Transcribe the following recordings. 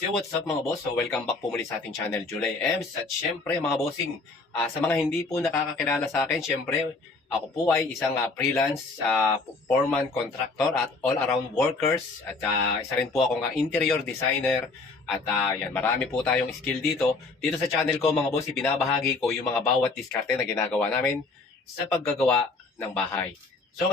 So what's up mga boss? So welcome back po muli sa ating channel July Ems. At syempre mga bossing, ah, sa mga hindi po nakakakilala sa akin, syempre ako po ay isang ah, freelance ah, foreman contractor at all-around workers. At ah, isa rin po akong ah, interior designer. At ah, yan, marami po tayong skill dito. Dito sa channel ko mga boss, ibinabahagi ko yung mga bawat diskarte na ginagawa namin sa paggagawa ng bahay. So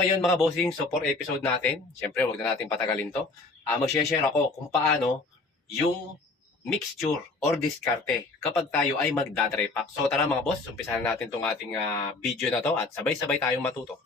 ngayon mga bossing, so for episode natin, syempre wag na natin patagalin to uh, mag-share ako kung paano yung mixture or diskarte kapag tayo ay magdadry pack. So tara mga boss, umpisahan natin tong ating ah, video na to at sabay-sabay tayong matuto.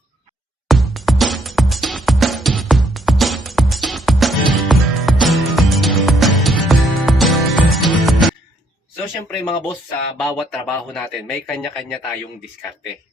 So syempre mga boss, sa bawat trabaho natin, may kanya-kanya tayong diskarte.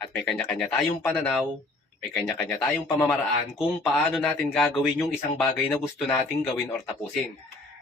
At may kanya-kanya tayong pananaw, may kanya-kanya tayong pamamaraan kung paano natin gagawin yung isang bagay na gusto nating gawin or tapusin.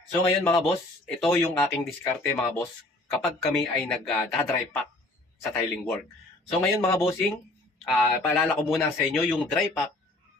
So ngayon mga boss, ito yung aking diskarte mga boss kapag kami ay nag-dry pack sa tiling work. So ngayon mga bossing, ah, paalala ko muna sa inyo yung dry pack.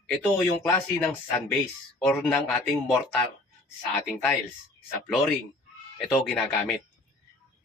Ito yung klase ng sand base or ng ating mortar sa ating tiles, sa flooring. Ito ginagamit.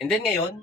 And then ngayon,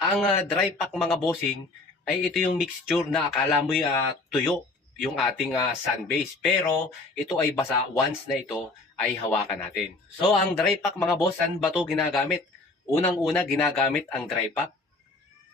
ang ah, dry pack mga bossing ay ito yung mixture na akala mo uh, tuyo yung ating uh, sand base. Pero ito ay basa once na ito ay hawakan natin. So ang dry pack mga boss, saan ba ito ginagamit? Unang-una ginagamit ang dry pack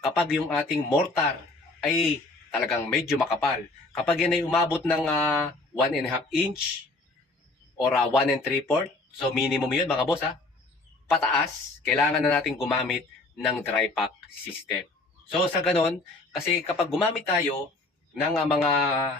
kapag yung ating mortar ay talagang medyo makapal. Kapag yan ay umabot ng uh, 1 and a half inch or uh, 1 and 3 fourth, so minimum yun mga boss ha, pataas, kailangan na natin gumamit ng dry pack system. So sa ganon, kasi kapag gumamit tayo ng uh, mga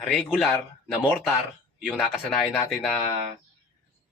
regular na mortar, yung nakasanayan natin na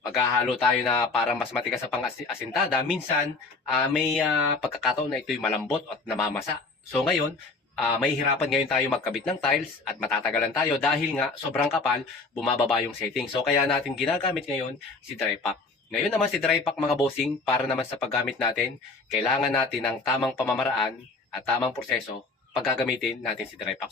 maghahalo tayo na parang mas matigas sa pang-asintada, minsan uh, may uh, pagkakataon na ito'y malambot at namamasa. So ngayon, uh, may hirapan ngayon tayo magkabit ng tiles at matatagalan tayo dahil nga sobrang kapal, bumababa yung setting. So kaya natin ginagamit ngayon si dry pack. Ngayon naman si dry pack mga bossing, para naman sa paggamit natin, kailangan natin ng tamang pamamaraan at tamang proseso pag gagamitin natin si dry pack.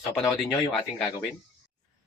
So panoodin nyo yung ating gagawin.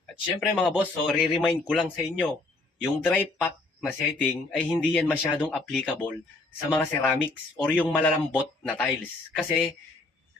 At syempre mga boss, so re-remind ko lang sa inyo, yung dry pack na setting ay hindi yan masyadong applicable sa mga ceramics or yung malalambot na tiles. Kasi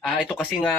uh, ito kasi nga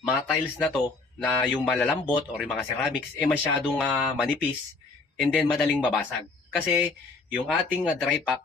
mga tiles na to na yung malalambot or yung mga ceramics eh masyadong uh, manipis and then madaling mabasag. Kasi yung ating uh, dry pack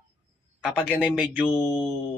kapag yan ay medyo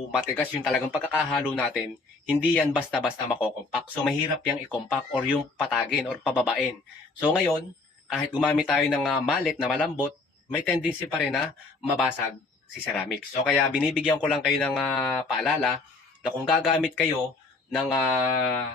matigas yung talagang pagkakahalo natin, hindi yan basta-basta makokompak. So mahirap yang i-compact or yung patagin or pababain. So ngayon, kahit gumamit tayo ng uh, mallet na malambot, may tendency pa rin na mabasag si ceramics. So kaya binibigyan ko lang kayo ng uh, paalala na kung gagamit kayo ng uh,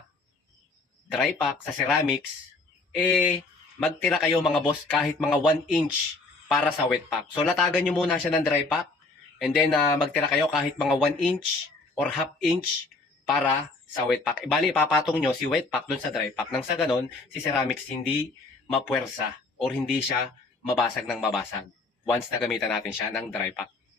dry pack sa ceramics, eh magtira kayo mga boss kahit mga 1 inch para sa wet pack. So latagan nyo muna siya ng dry pack and then uh, magtira kayo kahit mga 1 inch or half inch para sa wet pack. Bali, ipapatong nyo si wet pack dun sa dry pack. Nang sa ganon, si ceramics hindi mapuwersa or hindi siya mabasag ng mabasag once na gamitan natin siya ng dry pack.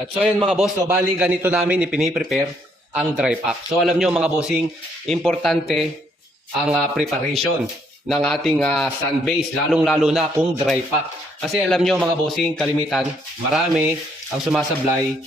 At so yun mga boss, so bali ganito namin ipiniprepare ang dry pack. So alam nyo mga bossing, importante ang uh, preparation ng ating uh, sand base, lalong-lalo na kung dry pack. Kasi alam nyo mga bossing, kalimitan, marami ang sumasablay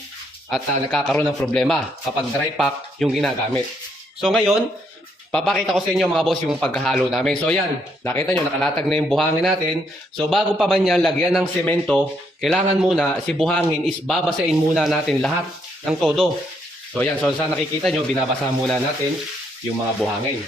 at uh, nagkakaroon ng problema kapag dry pack yung ginagamit. So ngayon, Papakita ko sa inyo mga boss yung pagkahalo namin. So yan, nakita nyo, nakalatag na yung buhangin natin. So bago pa man yan lagyan ng semento, kailangan muna si buhangin is babasain muna natin lahat ng todo. So yan, so sa nakikita nyo, binabasa muna natin yung mga buhangin.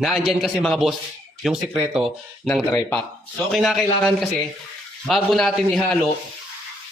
Naandyan kasi mga boss, yung sikreto ng dry pack. So kinakailangan kasi, bago natin ihalo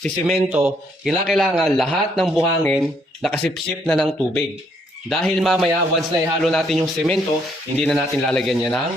si semento, kinakailangan lahat ng buhangin nakasipsip na ng tubig. Dahil mamaya, once na ihalo natin yung semento, hindi na natin lalagyan niya ng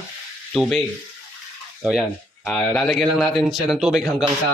tubig. So, yan. Uh, lalagyan lang natin siya ng tubig hanggang sa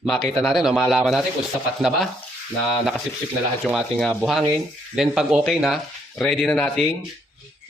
makita natin o malaman natin kung sapat na ba na nakasipsip na lahat yung ating uh, buhangin. Then, pag okay na, ready na nating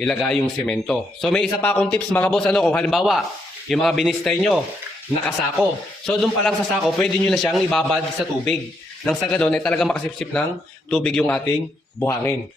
ilagay yung semento. So, may isa pa akong tips mga boss. Ano, kung halimbawa, yung mga binistay nyo, nakasako. So, doon pa lang sa sako, pwede nyo na siyang ibabad sa tubig. Nang sa ganun, ay talaga makasipsip ng tubig yung ating buhangin.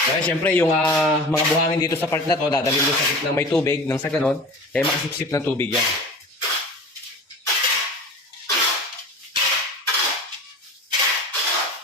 Kaya syempre yung uh, mga buhangin dito sa part na to, dadalhin mo sa gitna may tubig, nang sa ganon, kaya makasipsip ng tubig yan.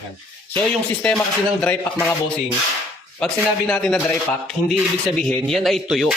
Yan. So yung sistema kasi ng dry pack mga bossing, pag sinabi natin na dry pack, hindi ibig sabihin yan ay tuyo.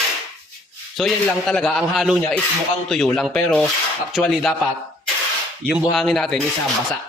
So yan lang talaga, ang halo niya is mukhang tuyo lang pero actually dapat yung buhangin natin is basa.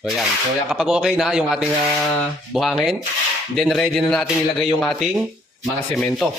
So yan. So yan, kapag okay na yung ating ah, buhangin, then ready na natin ilagay yung ating mga semento.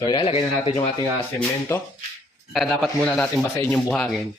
So yan, lagay na natin yung ating ah, semento. Kaya dapat muna natin basahin yung buhangin.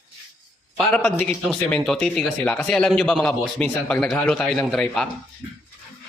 Para pagdikit ng semento, titigas sila. Kasi alam nyo ba mga boss, minsan pag naghalo tayo ng dry pack,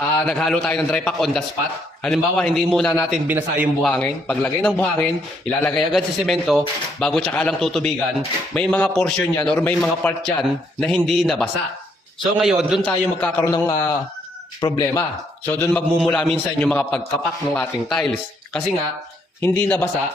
ah naghalo tayo ng dry pack on the spot. Halimbawa, hindi muna natin binasa yung buhangin. Paglagay ng buhangin, ilalagay agad sa semento, bago tsaka lang tutubigan, may mga portion yan or may mga part yan na hindi nabasa. So ngayon, doon tayo magkakaroon ng ah, problema. So doon magmumula minsan yung mga pagkapak ng ating tiles. Kasi nga, hindi nabasa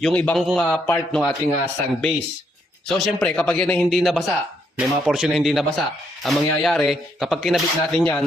yung ibang ah, part ng ating ah, sand base. So syempre, kapag yan ay hindi nabasa, may mga portion na hindi nabasa, ang mangyayari, kapag kinabit natin yan,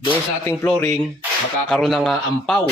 doon sa ating flooring, magkakaroon ng ah, ampaw.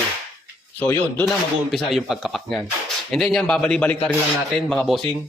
So yun, doon na mag-uumpisa yung pagkapak niyan. And then yan, babalik-balik na rin lang natin, mga bossing,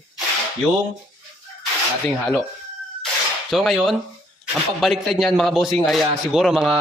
yung ating halo. So ngayon, ang pagbaliktad niyan, mga bossing, ay ah, siguro mga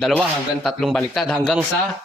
dalawa hanggang tatlong baliktad hanggang sa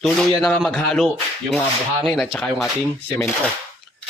tuluyan na nga maghalo yung ah, buhangin at saka yung ating semento.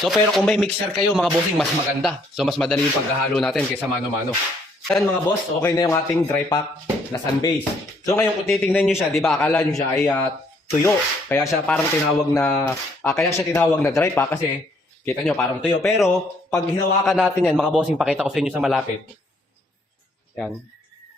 So pero kung may mixer kayo mga bossing, mas maganda. So mas madali yung paghahalo natin kaysa mano-mano. Yan mga boss, okay na yung ating dry pack na sun base. So ngayon kung titingnan nyo siya, di ba akala nyo siya ay ah, tuyo. Kaya siya parang tinawag na, ah, kaya siya tinawag na dry pack kasi kita nyo parang tuyo. Pero pag hinawakan natin yan, mga bossing, pakita ko sa inyo sa malapit. Yan.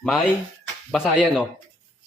May basa yan, no?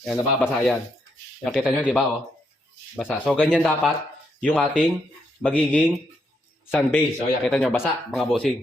Yan, nababasa yan. Yan, kita nyo, di ba, oh? Basa. So, ganyan dapat yung ating magiging sun base. So, yan, kita nyo, basa, mga bossing.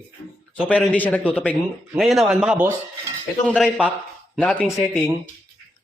So, pero hindi siya nagtutupig. Ngayon naman, mga boss, itong dry pack na ating setting,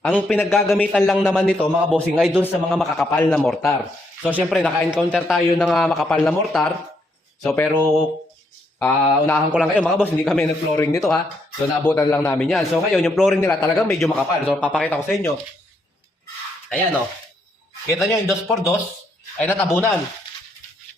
ang pinaggagamitan lang naman nito, mga bossing, ay dun sa mga makakapal na mortar. So, syempre, naka-encounter tayo ng mga makapal na mortar. So, pero, ah unahan ko lang kayo, mga boss, hindi kami nag-flooring nito, ha? So, naabutan lang namin yan. So, ngayon, yung flooring nila talagang medyo makapal. So, papakita ko sa inyo. Ayan, oh. Kita nyo, yung dos por dos ay natabunan.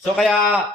So, kaya,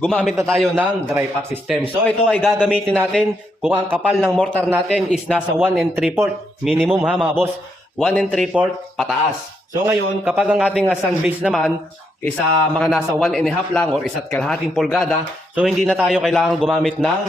gumamit na tayo ng dry pack system. So, ito ay gagamitin natin kung ang kapal ng mortar natin is nasa 1 and 3 port. Minimum, ha, mga boss? 1 and 3 port, pataas. So, ngayon, kapag ang ating uh, sun base naman, isa mga nasa 1 and a half lang or isa't kalahating pulgada, so hindi na tayo kailangan gumamit ng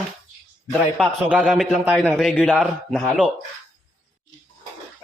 dry pack. So, gagamit lang tayo ng regular na halo.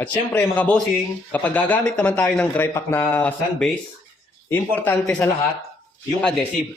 At syempre mga bossing, kapag gagamit naman tayo ng dry pack na sun base, importante sa lahat, yung adhesive.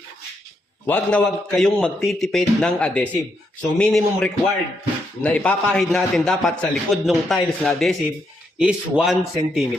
Huwag na huwag kayong magtitipid ng adhesive. So minimum required na ipapahid natin dapat sa likod ng tiles na adhesive is 1 cm.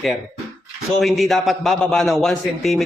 So hindi dapat bababa ng 1 cm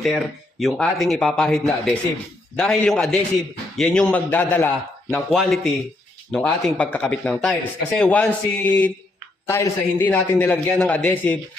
yung ating ipapahid na adhesive. Dahil yung adhesive, yan yung magdadala ng quality ng ating pagkakabit ng tiles. Kasi once si tiles na hindi natin nilagyan ng adhesive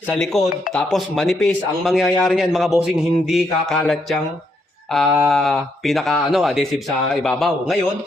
sa likod, tapos manipis, ang mangyayari niyan mga bossing, hindi kakalat yung ah, pinaka ano, adhesive sa ibabaw. Ngayon,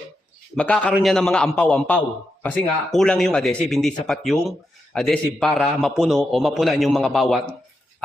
magkakaroon niya ng mga ampaw-ampaw. Kasi nga, kulang yung adhesive, hindi sapat yung adhesive para mapuno o mapunan yung mga bawat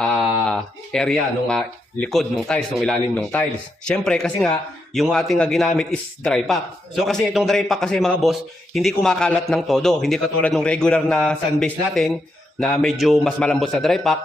ah, area ng likod ng tiles, ng ilalim ng tiles. Siyempre, kasi nga, yung ating ah, ginamit is dry pack. So kasi itong dry pack kasi mga boss, hindi kumakalat ng todo. Hindi katulad ng regular na sun base natin na medyo mas malambot sa dry pack,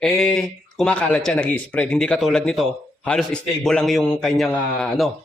eh kumakalat siya, nag spread Hindi katulad nito, halos stable lang yung kanyang ah, ano,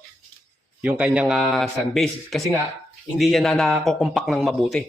yung kanyang ah, sun base. Kasi nga, hindi yan na nakokompak ng mabuti.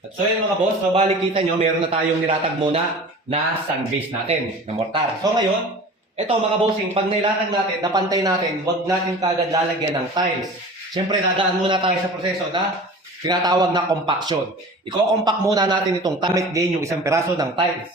At so yun mga boss, so bali kita nyo, meron na tayong nilatag muna na sun base natin, na mortar. So ngayon, ito mga bossing, pag nilatag natin, napantay natin, huwag natin kagad lalagyan ng tiles. Siyempre, nadaan muna tayo sa proseso na tinatawag na compaction. Iko-compact muna natin itong tamit din yung isang piraso ng tiles.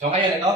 So ngayon, ito,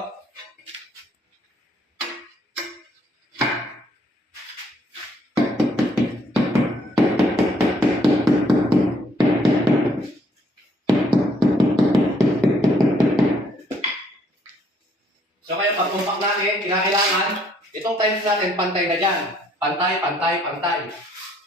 tumpak natin, kinakailangan, itong times natin, pantay na dyan. Pantay, pantay, pantay.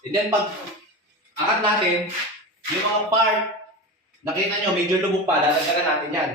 And then, pag angat natin, yung mga part, nakita nyo, medyo lubog pa, lalagyan natin yan.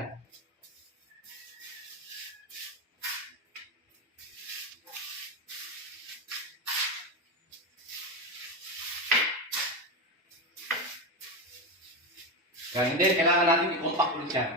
Ganun din, kailangan natin i-compact ulit yan.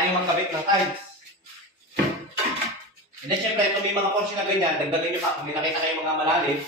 Tayo magkabit ng tiles. And then syempre, kung may mga portion na ganyan, dagdagan nyo pa. Kung may nakita kayo mga malalim,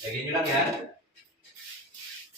lagyan nyo lang yan.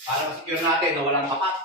Para ma-secure natin na walang kapak.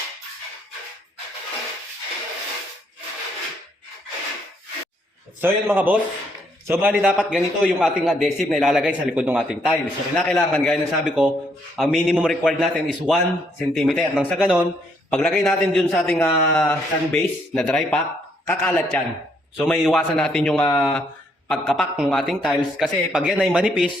So yun mga boss. So bali dapat ganito yung ating adhesive na ilalagay sa likod ng ating tile. So kinakailangan, gaya ng sabi ko, ang minimum required natin is 1 cm. Nang sa ganon, paglagay natin dun sa ating ah, sun base na dry pack, kakalat yan. So may iwasan natin yung ah, pagkapak ng ating tiles kasi pag yan ay manipis,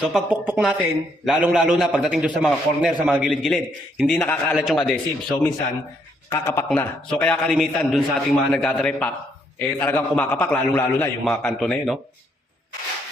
so pagpukpok natin, lalong-lalo na pagdating doon sa mga corner, sa mga gilid-gilid, hindi nakakalat yung adhesive. So minsan, kakapak na. So kaya kalimitan dun sa ating mga nagdadry pack, eh talagang kumakapak, lalong-lalo na yung mga kanto na yun, no?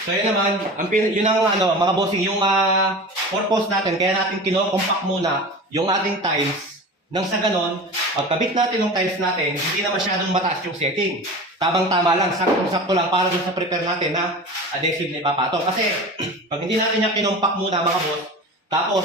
So yun naman, ang yun ang ano, mga bossing, yung ah, purpose natin, kaya natin kino-compact muna yung ating tiles. Nang sa ganon, pagkabit natin yung tiles natin, hindi na masyadong mataas yung setting. Tamang-tama lang, sakto-sakto lang para dun sa prepare natin na adhesive na ipapato. Kasi pag hindi natin yung kinompak muna mga boss, tapos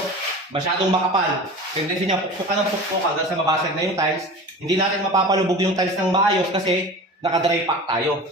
masyadong makapal, tendency niya pukpukan ng pukpuk hanggang sa mabasag na yung tiles, hindi natin mapapalubog yung tiles ng maayos kasi naka-dry pack tayo.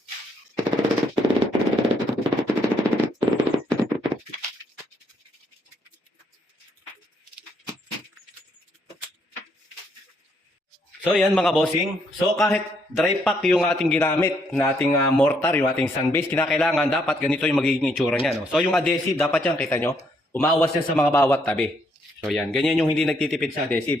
So yan mga bossing. So kahit dry pack yung ating ginamit na ating ah, mortar, yung ating sun base, kinakailangan dapat ganito yung magiging itsura niya. No? So yung adhesive, dapat yan, kita nyo, umawas yan sa mga bawat tabi. So yan, ganyan yung hindi nagtitipid sa adhesive.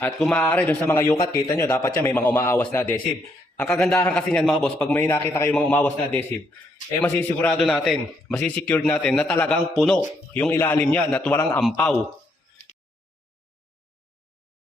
At kung maaari dun sa mga yukat, kita nyo, dapat yan may mga umaawas na adhesive. Ang kagandahan kasi niyan mga boss, pag may nakita kayo mga umawas na adhesive, eh masisigurado natin, masisecure natin na talagang puno yung ilalim niya at walang ampaw.